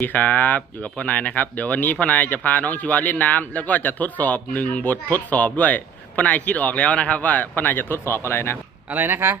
สวัสดีครับอยู่กับพ่อนายนะครับเดี๋ยววันนี้พ่อนายจะพาน้องชีวาเล่นน้ำแล้วก็จะทดสอบหนึ่งบททดสอบด้วยพ่อนายคิดออกแล้วนะครับ ว่าพ่อนายจะทดสอบอะไรนะ อะไรนะคะ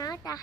น้องจะ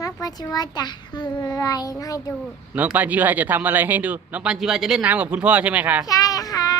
น้องปัจจุบันจะทำอะไรให้ดูน้องปันชีวาจะทำอะไรให้ดู น้องปันชีวาจะเล่นน้ำกับคุณพ่อใช่ไหมคะใช่ค่ะ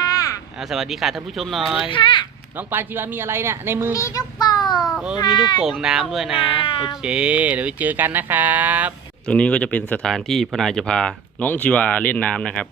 อ่าสวัสดีค่ะท่านผู้ชมหน่อยค่ะน้องปันชีวามีอะไรเนี่ยในมือมีลูกโป่งโอ้ค่ะมีลูกโป่งน้ำด้วยนะโอเค เดี๋ยวไปเจอกันนะครับต รงนี้ก็จะเป็นสถานที่พ่อนายจะพาน้องชีวาเล่นน้ำนะครับ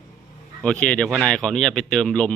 โอเค เดี๋ยวพ่อนายขออนุญาตไปเติมลม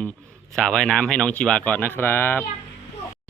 สระว่ายน้ำให้น้องชีวาก่อนนะครับ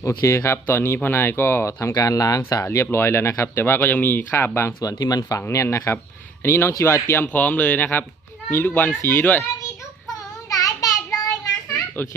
โอเคครับ ตอนนี้พ่อนายก็ทำการล้างสระเรียบร้อยแล้วนะครับ แต่ว่าก็ยังมีคราบบางส่วนที่มันฝังแน่นนะครับ อันนี้น้องชีวาเตรียมพร้อมเลยนะครับ มีลูกบอลสีด้วยมีลูกโป่งหลายแบบเลยนะคะโอเค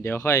เดี๋ยวค่อย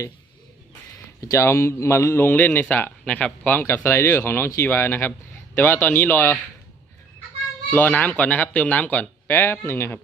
จะเอามาลงเล่นในสระนะครับ พร้อมกับสไลเดอร์ของน้องชีวานะครับ แต่ว่าตอนนี้รอ รอน้ำก่อนนะครับ เติมน้ำก่อนแป๊บหนึ่งนะครับ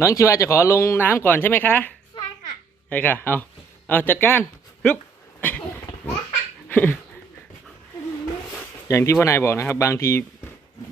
น้องชีวาจะขอลงน้ำก่อนใช่ไหมคะใช่ค่ะใช่ค่ะเอาเอาจัดการฮึบอย่างที่พ่อนายบอกนะครับ บางที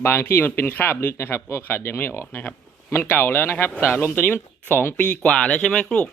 บางที่มันเป็นคราบลึกนะครับ ก็ขาดยังไม่ออกนะครับ มันเก่าแล้วนะครับสาลมตัวนี้มันสองปีกว่าแล้วใช่ไหมครูก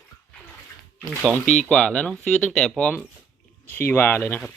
มันสองปีกว่าแล้วเนาะซื้อตั้งแต่พร้อมชีวาเลยนะครับ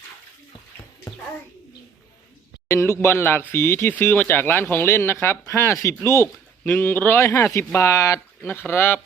เป็นลูกบอลหลากสีที่ซื้อมาจากร้านของเล่นนะครับห้าสิบลูกหนึ่งร้อยห้าสิบบาทนะครับ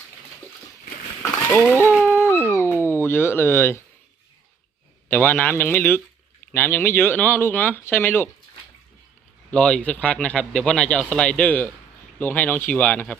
โอ้เยอะเลย แต่ว่าน้ำยังไม่ลึก น้ำยังไม่เยอะเนาะลูกเนาะใช่ไหมลูก รออีกสักพักนะครับ เดี๋ยวพ่อนายจะเอาสไลเดอร์ ลงให้น้องชีวานะครับ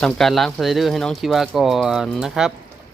ทำการล้างสไลเดอร์ให้น้องชีวาก่อนนะครับ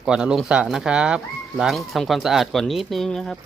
ก่อนเอาลงสระนะครับ ล้างทำความสะอาดก่อนนิดนึงนะครับ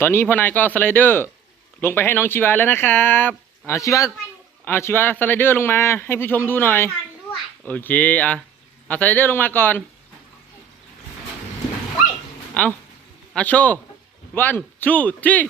ตอนนี้พ่อนายก็สไลเดอร์ ลงไปให้น้องชีวาแล้วนะครับอ่าชีวาอ่าชีวาสไลเดอร์ลงมาให้ผู้ชมดูหน่อย โอเคอะเอาสไลเดอร์ลงมาก่อน เอาเอาโชว์ one two three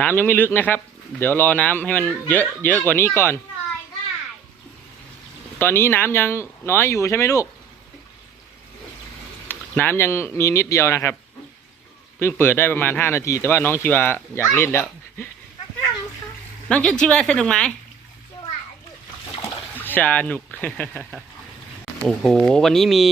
น้ำยังไม่ลึกนะครับ เดี๋ยวรอน้ำให้มันเยอะเยอะกว่านี้ก่อน ตอนนี้น้ำยังน้อยอยู่ใช่ไหมลูก น้ำยังมีนิดเดียวนะครับ เพิ่งเปิดได้ประมาณ5นาที แต่ว่าน้องชีวาอยากเล่นแล้วทำค่ะน้องชีวาสนุกไหมสวัสดีสนุก โอ้โห วันนี้มี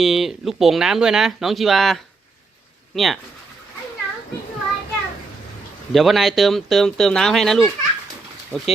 ลูกโป่งน้ำด้วยนะ น้องชีวา เนี่ยไอ้น้องคือตัวเจ้าเดี๋ยวพ่อนายเติมเติมเติมน้ำให้นะลูกโอเค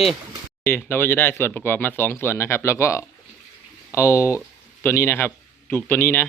โอเค เราก็จะได้ส่วนประกอบมาสองส่วนนะครับ แล้วก็เอาตัวนี้นะครับ จุกตัวนี้นะ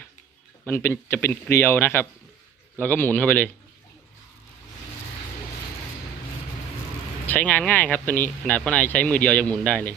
มันเป็นจะเป็นเกลียวนะครับ เราก็หมุนเข้าไปเลย ใช้งานง่ายครับตัวนี้ขนาดพ่อนายใช้มือเดียวยังหมุนได้เลย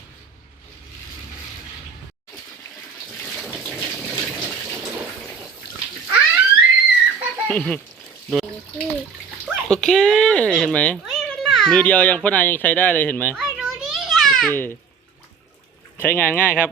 ที่โอเคเห็นไหมเฮ้ยมันหนามือเดียวยังพ่อนายยังใช้ได้เลยเห็นไหมเฮ้ยดูดิอะโอเคใช้งานง่ายครับ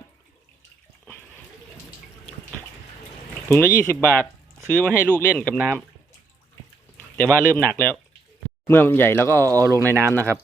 ถุงละยี่สิบบาท ซื้อมาให้ลูกเล่นกับน้ำแต่ว่าเริ่มหนักแล้ว เมื่อมันใหญ่แล้วก็เอาเอาลงในน้ำนะครับ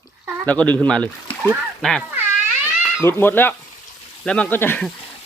แล้วก็ดึงขึ้นมาเลยปุ๊บนะหลุดหมดแล้ว แล้วมันก็จะ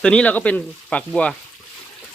ตัวนี้เราก็เป็นฝักบัว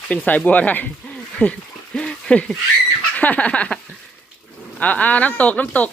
เป็นสายบัวได้เอาเอาน้ำตกน้ำตก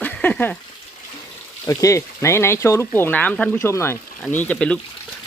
โอเค ไหนไหนโชว์ลูกโป่งน้ำท่านผู้ชมหน่อย อันนี้จะเป็นลูก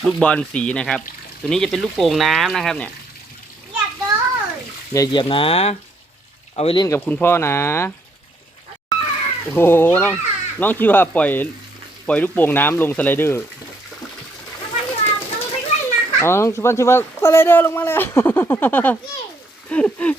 ลูกบอลสีนะครับ ตัวนี้จะเป็นลูกโป่งน้ำนะครับเนี่ยอยากเลย อย่าเหยียบนะ เอาไว้เล่นกับคุณพ่อนะ โอ้โห น้อง น้องคิดว่าปล่อย ปล่อยลูกโป่งน้ำลงสไลเดอร์แล้วมันจะลงไปด้วยนะคะอ๋อชิวันชิวาสไลเดอร์ลงมาแล้ว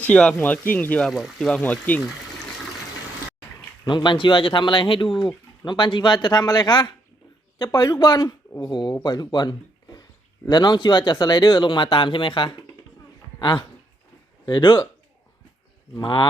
ชิวาหัวกิ้งชิวาบอกชิวาหัวกิ้ง น้องปันชิวาจะทำอะไรให้ดู น้องปันชิวาจะทำอะไรคะ จะปล่อยลูกบอล โอ้โห ปล่อยลูกบอล แล้วน้องชิวาจะสไลเดอร์ลงมาตามใช่ไหมคะ อะ ไลเดอมา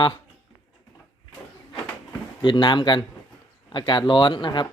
เล่นน้ำกัน อากาศร้อนนะครับ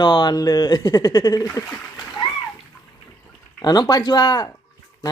นอนเลยอะน้องปันชิวาไหน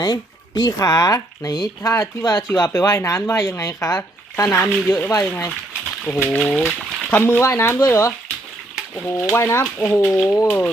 ตีขาไหนถ้าที่ว่าชิวาไปว่ายน้ำว่ายยังไงคะ ถ้าน้ำมีเยอะว่ายยังไง โอ้โหทำมือว่ายน้ำด้วยเหรอ โอ้โหว่ายน้ำโอ้โห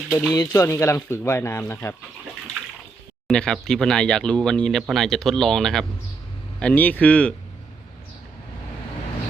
เดี๋ยวนี้ช่วงนี้กำลังฝึกว่ายน้ำนะครับ นะครับที่พนายอยากรู้วันนี้เนี่ยพนายจะทดลองนะครับ อันนี้คือ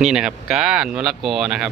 นี่นะครับ ก้านมะละกอนะครับ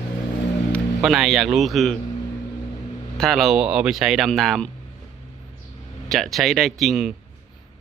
พนายอยากรู้คือ ถ้าเราเอาไปใช้ดำน้ำจะใช้ได้จริง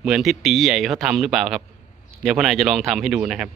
เหมือนที่ตีใหญ่เขาทำหรือเปล่าครับ เดี๋ยวพนายจะลองทำให้ดูนะครับ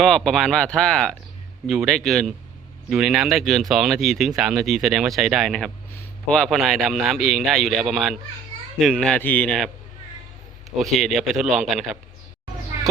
ก็ประมาณว่าถ้าอยู่ได้เกิน อยู่ในน้ำได้เกินสองนาทีถึงสามนาทีแสดงว่าใช้ได้นะครับ เพราะว่าพนายดำน้ำเองได้อยู่แล้วประมาณ หนึ่งนาทีนะครับ โอเค เดี๋ยวไปทดลองกันครับ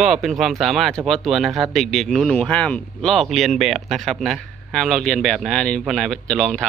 ก็เป็นความสามารถเฉพาะตัวนะครับ เด็กๆหนูๆห้ามลอกเรียนแบบนะครับนะ ห้ามลอกเรียนแบบนะอันนี้พ่อนายจะลองท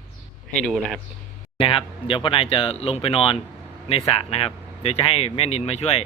ำให้ดูนะครับ นะครับ เดี๋ยวพ่อนายจะลงไปนอนในสระนะครับ เดี๋ยวจะให้แม่นินมาช่วย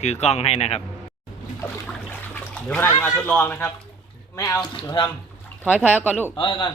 ถือกล้องให้นะครับ เดี๋ยวพ่อนายจะมาทดลองนะครับ ไม่เอาเดี๋ยวทำถอยถอยเอาก่อนลูกเอาไว้ก่อน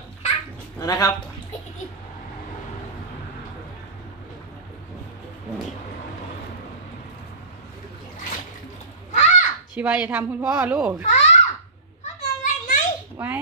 เอานะครับ ชีวาอย่าทำคุณพ่อลูกพ่อพ่อทำอะไรไหมไว้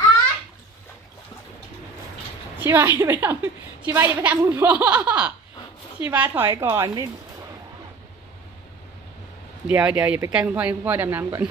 อ๋อชีวาอย่าไปทำชีวาอย่าไปทำคุณพ่อชีวาถอยก่อนไม่เดี๋ยวเดี๋ยวอย่าไปใกล้คุณพ่อให้คุณพ่อดำน้ำก่อน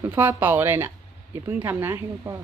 คุณพ่อเป่าอะไรน่ะ อย่าเพิ่งทำนะให้คุณพ่อ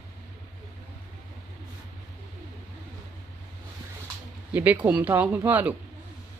อย่าไปข่มท้องคุณพ่อลูก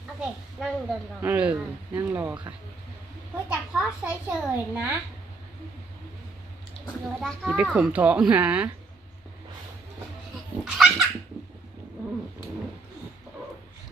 โอเค นั่งเดินรอเออ นั่งรอค่ะเฮ้ยแต่พ่อเฉยๆนะหนูได้อย่าไปข่มท้องนะ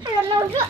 แล้วเราด้วย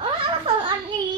อ๋อของอันนี้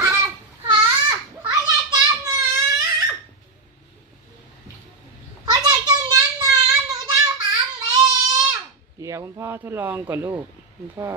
พ่อพ่อพ่ออยากจับหมาพ่ออยากจับน้ำมาหนูจะทำเอง เดี๋ยวคุณพ่อทดลองก่อนลูก คุณพ่อ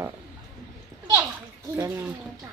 เด็กกินแป๊บนึงจ๋า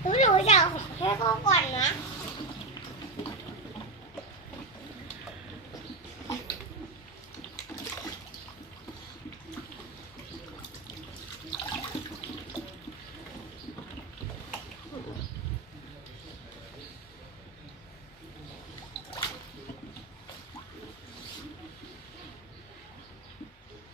หนูหนูอยากให้พ่อก่อนนะ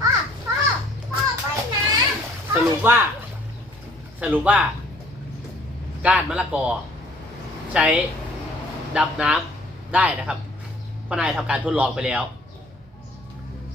พ่อ พ่อ พ่อไปนะ สรุ ปว่า สรุปว่า ก้านมะละกอ ใช้ดำน้ำได้นะครับพ่อนายทำการทดลองไปแล้ว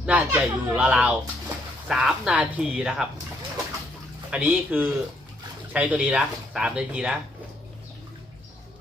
น่าจะอยู่ราวๆสามนาทีนะครับ อันนี้คือใช้ตัวนี้นะสามนาทีนะ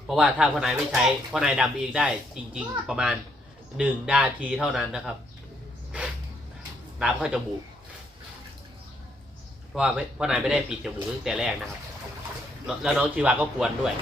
เพราะว่าถ้าพ่อนายไม่ใช้พ่อนายดำเองได้จริง ๆ ประมาณหนึ่งนาทีเท่านั้นนะครับ น้ำเข้าจมูก ราะว่าไม่เพราะนายไม่ได้ปิดจมูกตั้งแต่แรกนะครับ แล้วน้องชีวาก็ควรด้วย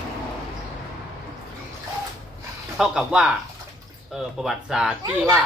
เท่ากับว่า เออประวัติศาสตร์ที่ว่า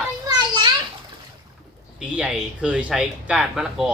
ตีใหญ่เคยใช้ก้านมะละกอ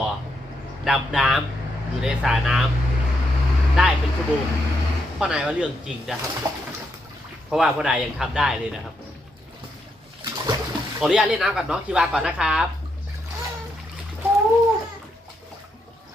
ดำน้ำอยู่ในสระน้ำได้เป็นชั่วโมงพ่อนายว่าเรื่องจริงนะครับ เพราะว่าพ่อนายยังทำได้เลยนะครับขออนุญาตเล่นน้ำกับน้องชีวาก่อนนะครับ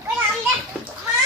ไปทำเด็กไม่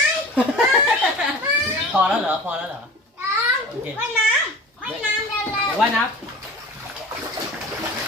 พอแล้วเหรอ พอแล้วเหรอต้องโอเคไปน้ำไปน้ำเร็วเดี๋ยวว่ายน้ๆ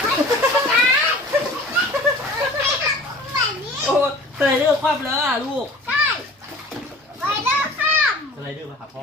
ไปน้ำไปแบบนี้ำโอ้สไลเดอร์คว่ำแล้วอะลูกใช่ไปเลิกข้ามสไลเดอร์มาหาพ่อ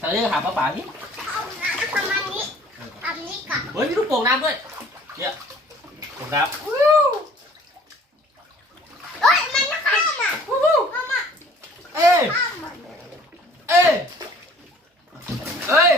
สไลเดอร์หาป้าป๋าที่เอาน้ำทำอันนี้ทำนี้ก่อนเฮ้ยมีลูกโป่งน้ำด้วย เนี่ยโป่งน้วู้เฮ้ยมันจะข้ามอะวู้วู้มามาำเอ้ย ข้ามมัน เอ้ยเอ้ย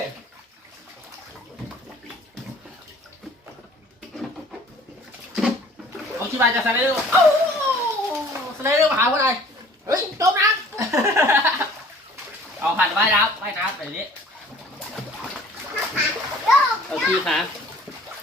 นายจะสไลเดอร์เอ้าสไลเดอร์มาหาพ่อนายเฮ้ยจมน้ำเอาผ่านว่ายน้ำว่ายน้ำไปนี้โยกเอาที่ขา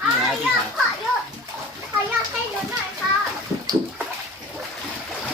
เอาโยกขอโยกขอโยกให้หนูหน่อยค่ะ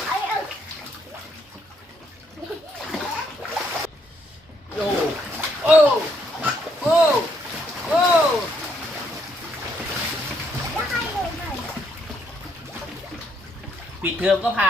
เอาโยก โอ้โอ้โอ้โอ้ จะให้หนูหน่อย ปิด เทอมก็พา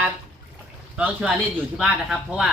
น้องเชื้อเล่นอยู่ที่บ้านนะครับ เพราะว่า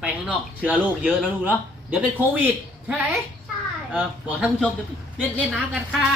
ไปข้างนอกเชื้อโรคเยอะแล้วลูกเนาะเดี๋ยวเป็นโควิดใช่ไหมใช่เออบอกท่านผู้ชมเดี๋ยวเล่นเล่นน้ำกันค่ะ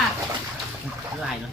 ไม่ไหวเนาะ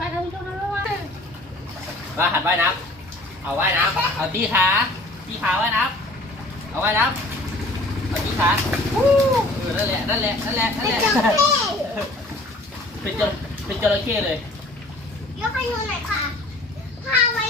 มาทำจุ๊บด้วยว่าหัดว่ายน้ำเอาว่ายน้ำเอาตีขาตีขาว่ายน้ำเอาว่ายน้ำเอาตีขาอู้เออนั่นแหละนั่นแหละนั่นแหละนั่นเป็นแหละจระเข้เป็นจระเป็นจระเข้เลยยกให้หนูหน่อยค่ะพาไว้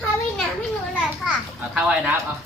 พาไว้น้ำให้หนูหน่อยค่ะเอาท่าว่ายน้ำเอา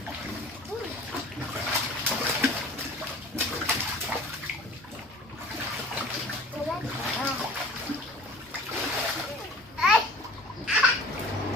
เอ้ย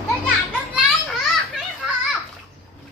จะอยากต้องไล่เหรอให้พอ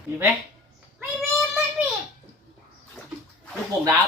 มีไหมไม่มีไม่ผิดลูกโป่งน้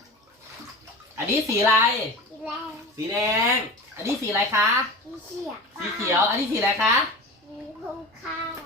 ำอันนี้สีอะไรสีแดงสีแดง อันนี้สีอะไรคะสีเขียวสีเขียว อันนี้สีอะไรคะสีชมพู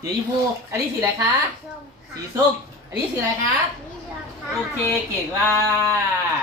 สีชมพูอันนี้สีอะไรคะ ส้มค่ะสีส้ม อันนี้สีอะไรคะสีเหลืองค่ะโอเคเก่งมา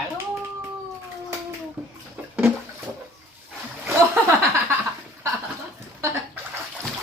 กโอ้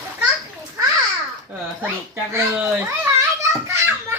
แล้วก็สีข้าวเออสนุกจังเลย เฮ้ยร้ายแล้วข้ามมา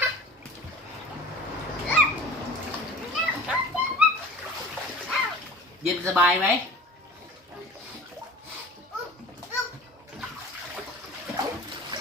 เย็นสบายไหม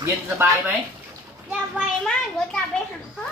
เย็นสบายไหมอย่าไวมากเดี๋ยวจะไปหาพ่อ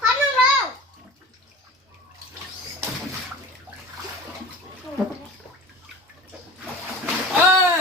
พ่อนั่งเร็วเอ้ย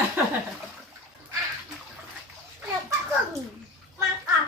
เดี๋ยวก็ถึงมาก่อน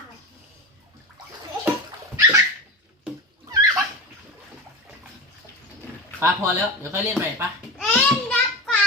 ปาพอแล้ว เดี๋ยวค่อยเล่นใหม่ปะ เล่นดักกว่า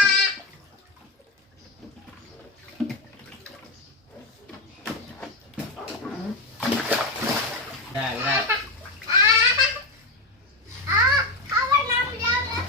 ได้ไม่ได้ อ่าอ่าเอาไปนำเดี๋ยวนะ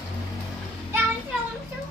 เดี๋ยวชมชุบ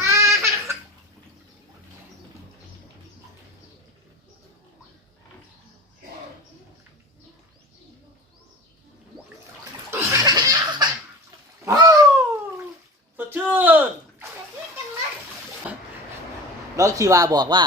อ่า สดชื่น น้องชีวาบอกว่า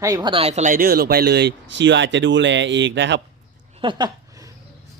ให้พ่อนายสไลเดอร์ลงไปเลย ชีวาจะดูแลเองนะครับ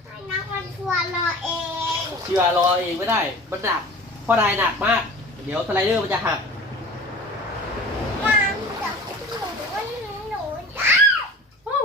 ให้นักวันทัวร์รอเอง ชีวารอเองไม่ได้ มันหนักพ่อนายหนักมาก เดี๋ยวสไลเดอร์มันจะหัก มาเดี๋ยวหนูว่าหนูหนูอ้าวอู้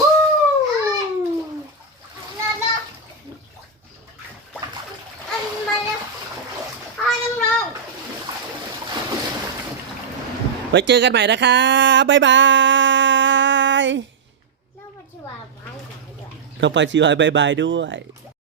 อู้แล้วแล้วอันมาแล้วพ่อนั่งลง ไว้เจอกันใหม่นะครับบ๊ายบายแล้วมันจะว่าไม้ไหนเดี๋ยวน้องปาชีวาบ๊ายบายด้วย